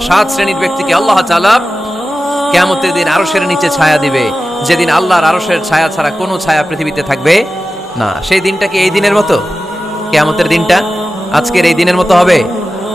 সাত শ্রেণির ব্যক্তিকে আল্লাহ দিন নিচে ছায়া দিবে। যেদিন আল্লাহর ছায়া ছাড়া কোনো ছায়া পৃথিবীতে থাকবে না। সেই দিনটা কি এই দিনের মতো? দিনটা? আজকের এই দিনের মতো হবে?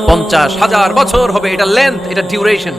পঞ্চাশ হাজার বছর হবে এটা লেন্থ এটা ডিউরেশন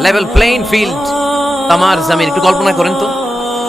লেভেল প্লেইন ফিল্ড তামার জামিন, একটু কল্পনা করেন তো।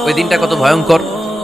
ওই দিনটা কত ভয়ঙ্কর।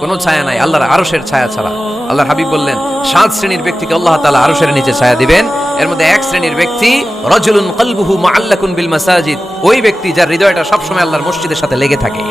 কোনো ছায়া নাই, আল্লাহর আরশের ছায়া ছাড়া। আল্লাহর হাবিব বললেন, সাত শ্রেণির ব্যক্তিকে আল্লাহ তাআলা আরশের নিচে ছায়া দিবেন। এর মধ্যে এক শ্রেণির ব্যক্তি, রজুলুন কলবুহু মুআল্লাকুন বিল মাসাজিদ। ওই ব্যক্তি যার হৃদয়টা সবসময় আল্লাহর মসজিদের সাথে লেগে থাকে।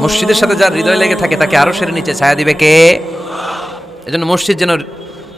মসজিদের সাথে যার হৃদয় লেগে থাকে, তাকে আরশের নিচে ছায়া দিবে কে? এজন্য মসজিদ যেন,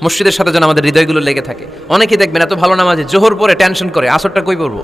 মসজিদের সাথে যেন আমাদের হৃদয়গুলো লেগে থাকে। অনেকেই দেখবেন, এত ভালো নামাজে জোহর পরে টেনশন করে, আসরটা কই পড়ব?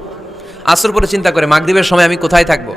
আসর পরে চিন্তা করে, মাগরিবের সময় আমি কোথায় থাকব?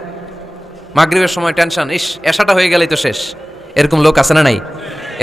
মাগরিবের সময় টেনশন, ইস এসাটা হয়ে গেলেই তো শেষ। এরকম লোক আছে না নাই?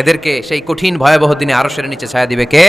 এদেরকে সেই কঠিন ভয়াবহ দিনে আরশের নিচে ছায়া দিবে কে?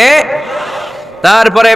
তারপরে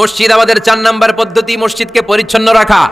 মসজিদ, আমাদের চার নাম্বার পদ্ধতি, মসজিদকে পরিচ্ছন্ন রাখা।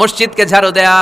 মসজিদকে ঝাড়ু দেয়া,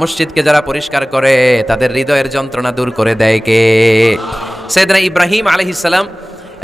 মসজিদকে যারা পরিষ্কার করে, তাদের হৃদয়ের যন্ত্রণা দূর করে দেয় কে? সৈয়দনা ইব্রাহিম আলহিসাল্লাম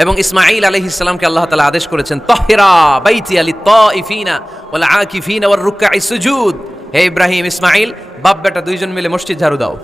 এবং ইসমাইল আলহিসাল্লামকে আল্লাহ তালা আদেশ করেছেন, তহেরা বাইতি আলী তিফিনা ওলা আকিফিনা ওর রুক্কা সুজুদ। হে ইব্রাহিম, ইসমাইল, বাপ বেটা দুইজন মিলে মসজিদ ঝাড়ু দাও।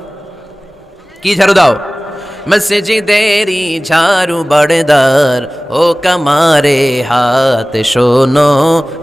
কি ঝাড়ু দাও? মসজিদেরি ঝাড়ু বড়দার, ও কমারে হাত শোনো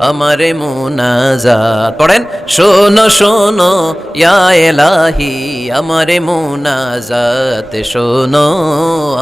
আমারে মুনাজাত। পড়েন, শোনো শোনো, ইয়া এলাহি, আমারে মুনাজাত, শোনো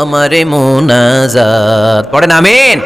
আমারে মুনাজাত। পড়েন, আমিন।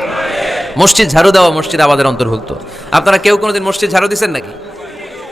মসজিদ ঝাড়ু দেওয়া মসজিদ আমাদের অন্তর্ভুক্ত। আপনারা কেউ কোনোদিন মসজিদ ঝাড়ু দিচ্ছেন নাকি?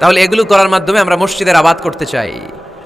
তাহলে এগুলো করার মাধ্যমে আমরা মসজিদের আবাদ করতে চাই।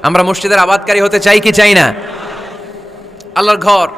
আমরা মসজিদের আবাদকারী হতে চাই কি চাই না? আল্লাহর ঘর,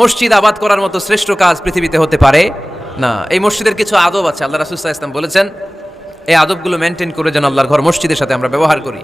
মসজিদ আবাদ করার মতো শ্রেষ্ঠ কাজ পৃথিবীতে হতে পারে না। এই মসজিদের কিছু আদব আছে, আল্লাহ রাসুল ইসলাম বলেছেন, এই আদবগুলো মেনটেন করে যেন আল্লাহর ঘর মসজিদের সাথে আমরা ব্যবহার করি।